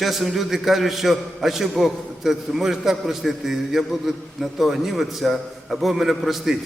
часом люди кажуть, що а що Бог то, може так простити, я буду на то гніватися, а Бог мене простить.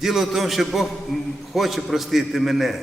Діло в тому, що Бог хоче простити мене.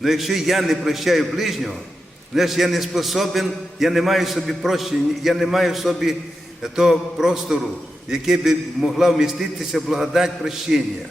Але якщо я не прощаю ближнього, значить я не способен, я не маю собі прощення, я не маю собі того простору, який би могла вміститися благодать прощення.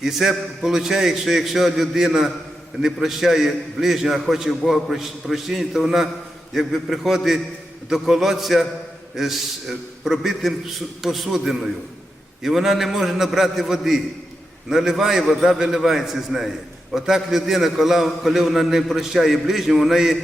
І це виходить, що якщо людина не прощає ближнього, а хоче в Бога прощ- прощення, то вона якби приходить до колодця е, з е, пробитим посудиною. І вона не може набрати води. Наливає, вода виливається з неї. Отак людина, коли, вона не прощає ближньому, вона є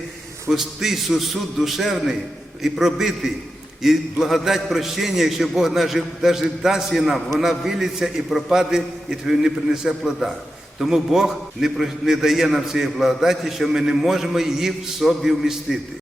пустий сусуд душевний і пробитий. І благодать прощення, якщо Бог навіть дасть її нам, вона виліться і пропаде, і не принесе плода. Тому Бог не дає нам цієї благодаті, що ми не можемо її в собі вмістити.